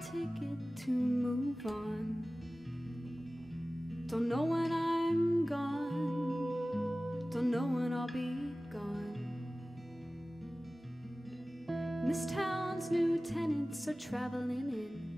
ticket to move on. Don't know when I'm gone. Don't know when I'll be gone. This town's new tenants are traveling in.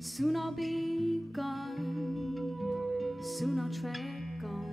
Soon I'll be gone. Soon I'll trek on.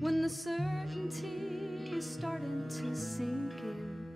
When the certainty is starting to sink in.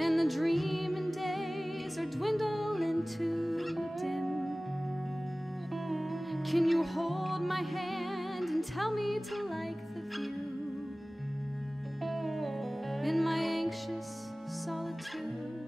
And the dreaming days are dwindling to dim. Can you hold my hand and tell me to like the view? In my anxious solitude,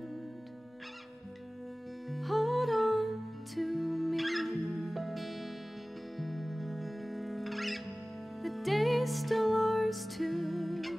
hold on to me. The day's still ours to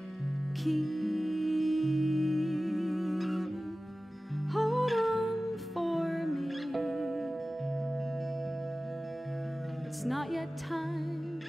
keep. It's not yet time.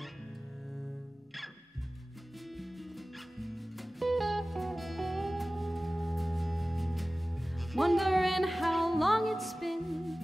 Wondering how long it's been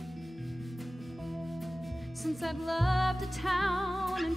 since I've loved a town and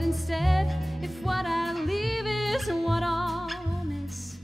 but instead, if what I leave is what I'll miss.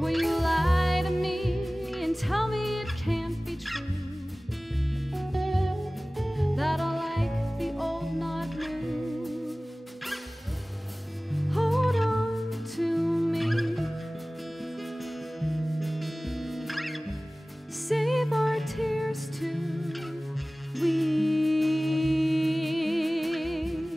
Will you lie to me and tell me it can't be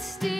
fear